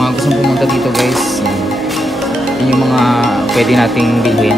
mga gustong pumunta dito guys, yan. Yung mga pwede nating bilhin.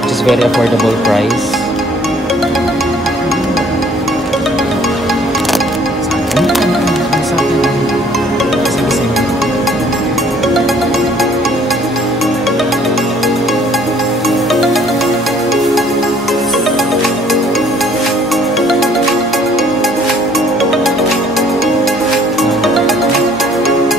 Which is very affordable price.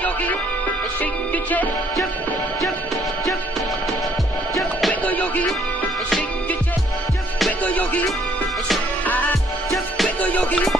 Your hip and shake your chest. Just, just, just, just wiggle your hip and shake your chest. Just wiggle your hip and shake. I just wiggle your hip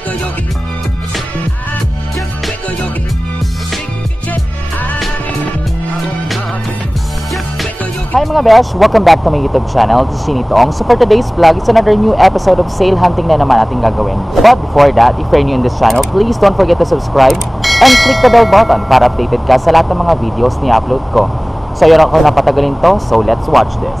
mga besh! Welcome back to my YouTube channel. This is Shinitong. So for today's vlog, it's another new episode of sale hunting na naman ating gagawin. But before that, if you're new in this channel, please don't forget to subscribe and click the bell button para updated ka sa lahat ng mga videos ni upload ko. So yun ako napatagalin to, so let's watch this.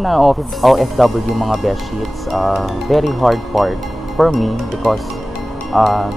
Na OFW mga best sheets, uh, very hard part for me because uh,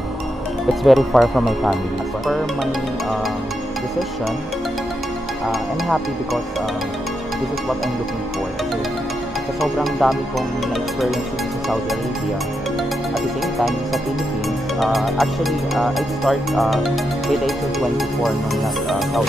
it's very far from my family. As per my uh, decision, uh, I'm happy because uh, this is what I'm looking for. Kasi sa sobrang dami kong na-experience dito sa Saudi Arabia, at the same time sa Philippines, uh, actually, uh, I start uh, with age of 24 nung nag uh,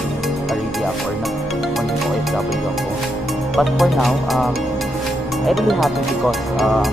Arabia or nag maging OFW ako. But for now, um, I'm really happy because uh,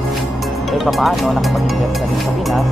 eh paano nakapag-invest na rin sa Pinas.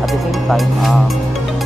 At the same time, um,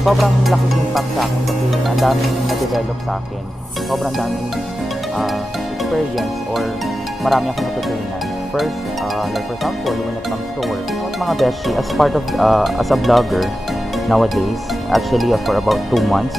sobrang laking impact sa akin kasi ang daming na-develop sa akin. Sobrang daming uh, experience or marami akong natutunan. First, uh, like for example, when it comes to work, what mga beshi, as part of, uh, as a blogger nowadays, actually uh, for about 2 months,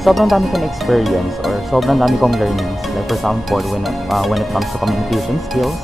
sobrang dami kong experience or sobrang dami kong learnings. Like for example, when uh, when it comes to communication skills,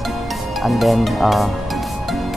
and then uh,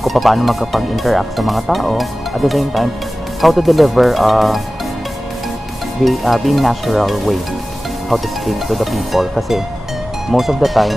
kung paano magkapag-interact sa mga tao, at the same time, how to deliver uh, be, uh, being natural way how to speak to the people kasi most of the time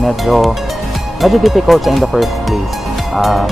medyo medyo difficult siya in the first place. Uh,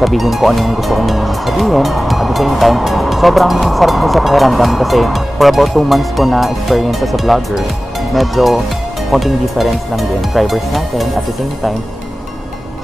sabihin ko ano yung gusto kong sabihin. At the same time sobrang sarap din sa pakiramdam kasi for about 2 months ko na experience as a vlogger medyo konting difference lang din drivers natin. At the same time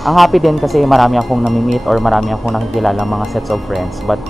ang happy din kasi marami akong nami-meet or marami akong nakikilala mga sets of friends. But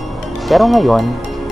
pero ngayon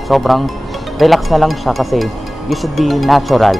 sobrang relax na lang siya kasi you should be natural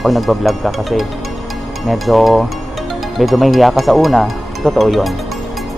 pag nagbablog ka kasi medyo medyo mahihiya ka sa una totoo yon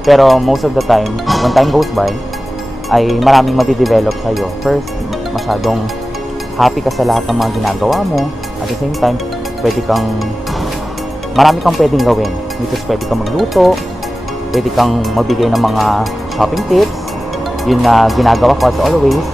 pero most of the time when time goes by ay maraming madidevelop sa'yo. First masyadong happy ka sa lahat ng mga ginagawa mo. At the same time pwede kang marami kang pwedeng gawin. Which is pwede kang magluto pwede kang magbigay ng mga shopping tips. Yun na ginagawa ko as always.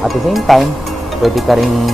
At the same time pwede ka rin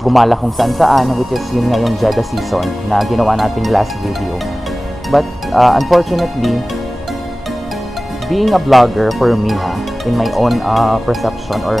gumala kung saan saan which is yun nga yung Jeddah season na ginawa nating last video. But uh, unfortunately being a blogger for me ha, in my own uh, perception or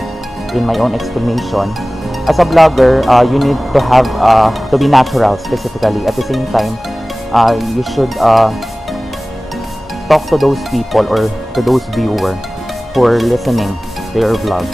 in my own explanation as a blogger uh, you need to have uh, to be natural specifically. At the same time uh, you should uh, talk to those people or to those viewer are listening to your vlog.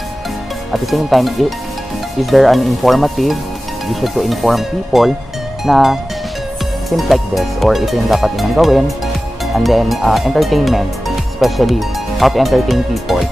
At the same time i- is there an informative you should to inform people na seems like this or ito yung dapat nilang gawin and then uh, entertainment especially how to entertain people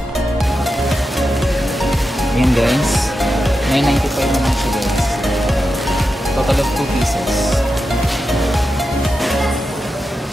Ayan guys. 995 naman siya guys. Total of 2 pieces.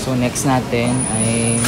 So next natin ay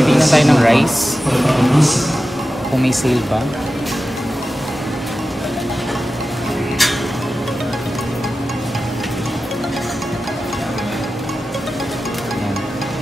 titignan tayo ng rice. Kung may sale pa.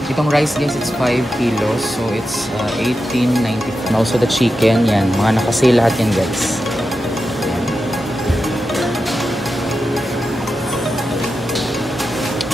Itong rice guys, it's 5 kilos. So, it's uh, 18.95. And also the chicken, yan. Mga nakasale lahat yan guys.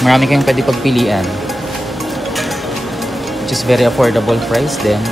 Marami kayong pwede pagpilian. Which is very affordable price. Ayan.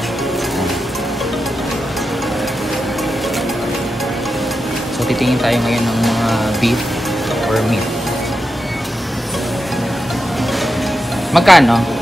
So titingin tayo ngayon ng mga beef or meat. Magkano?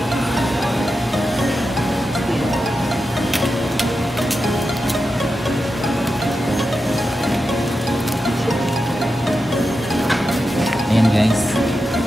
Guys.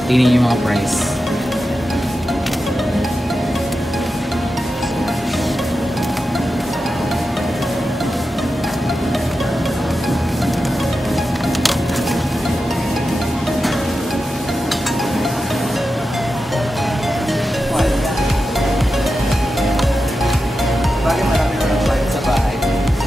Tingnan niyo yung mga price.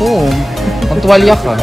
Oo. Magtuwalya ka.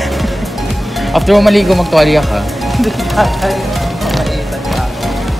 After mo maligo, magtuwalya ka.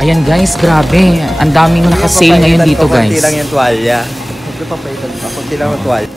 Ayan guys, grabe. Ang daming nakasale ngayon dito Kunti guys. lang yung tuwalya. Magpapaitan pa. Kunti lang yung tuwalya.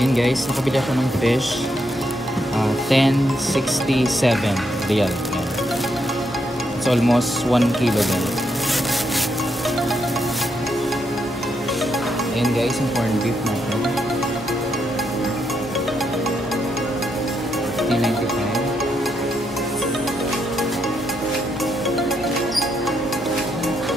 Ayan guys, nakabili ako ng fish. Ah, 1067 real. It's almost 1 kilo din. Ayan guys, yung corned beef natin. 395.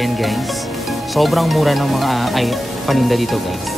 Ayan guys. Sobrang mura ng mga ay paninda dito guys.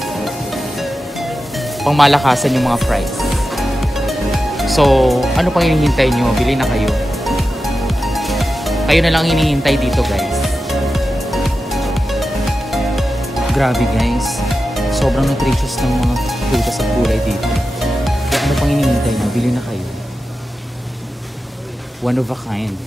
Pangmalakasan yung mga price. So, ano pang hinihintay nyo? Bili na kayo. Kayo na lang hinihintay dito guys. Grabe guys. Sobrang nutritious ng mga prutas at gulay dito. Kaya ano pang hinihintay nyo? Bili na kayo. One of a kind.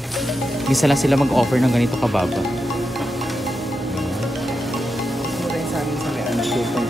Lang sila mag-offer ng ganito kababa.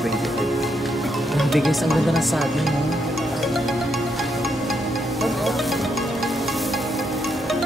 2.25. Grabe guys, ang ganda ng saging mo.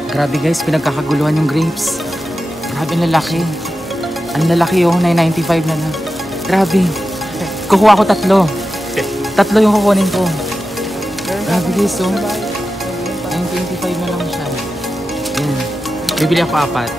Grabe guys, pinagkakaguluhan yung grapes. Grabe, ang lalaki. Ang lalaki oh, 995 na na. Grabe. Kukuha ko tatlo. Tatlo yung kukunin ko. Grabe guys, oh. 925 na lang siya. Yan. Bibili ako apat.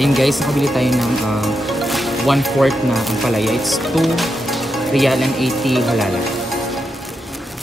Ayun guys, nakabili tayo ng uh, one fourth na ang palaya. It's 2 real and 80 halala.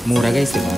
Mura guys, di ba?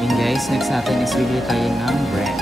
Ayun guys, next natin is bibili tayo ng bread.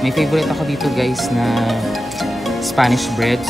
May favorite ako dito guys na Spanish bread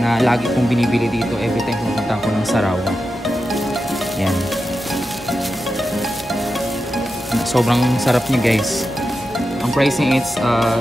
na lagi kong binibili dito every time pumunta ako ng Sarawa. Yan. Sobrang sarap niya guys. Ang pricing it's uh,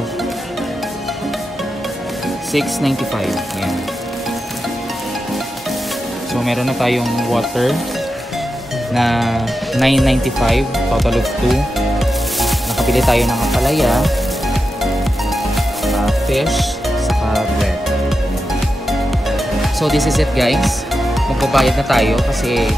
6.95. Yan. So meron na tayong water na 9.95 total of 2. Nakabili tayo ng kapalaya, uh, fish, saka bread. So this is it guys. Magbabayad na tayo kasi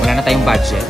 wala na tayong budget.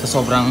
So sobrang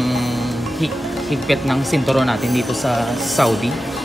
hig higpit ng sinturon natin dito sa Saudi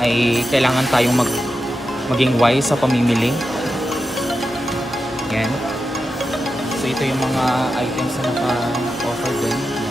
ay kailangan tayong mag maging wise sa pamimili. Yan. So ito yung mga items na naka-offer din. Yan.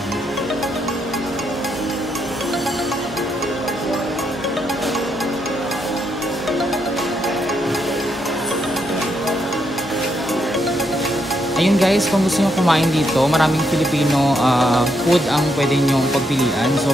Ayun guys, kung gusto nyo kumain dito, maraming Filipino ah, food ang pwede nyong pagpilian. So,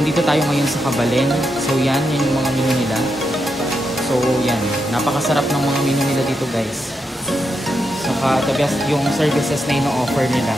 nandito tayo ngayon sa Kabalen. So, yan, yan yung mga menu nila. So, yan. Napakasarap ng mga menu nila dito guys. Saka, the best yung services na ino-offer nila.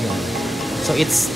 Yun. So, it's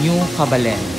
New Kabalen.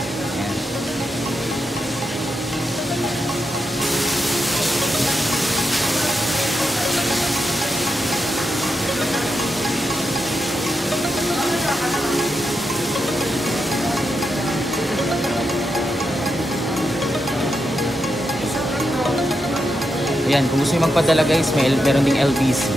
Ayan, kung gusto nyo magpadala guys, may, meron ding LBC.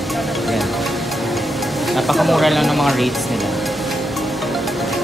Ayan. Napakamura lang ng mga rates nila.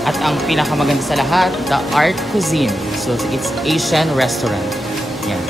At ang pinakamaganda sa lahat, the Art Cuisine. So, it's Asian restaurant. Yan.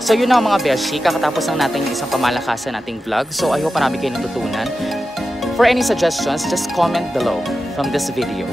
So, yun na mga beshi. Kakatapos lang natin isang pamalakasan nating vlog. So, I hope marami kayo natutunan. For any suggestions, just comment below from this video.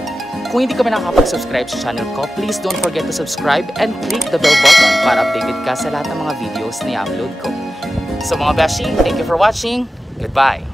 Kung hindi ka pa nakakapag-subscribe sa channel ko, please don't forget to subscribe and click the bell button para updated ka sa lahat ng mga videos na i-upload ko. So mga beshi, thank you for watching. Goodbye!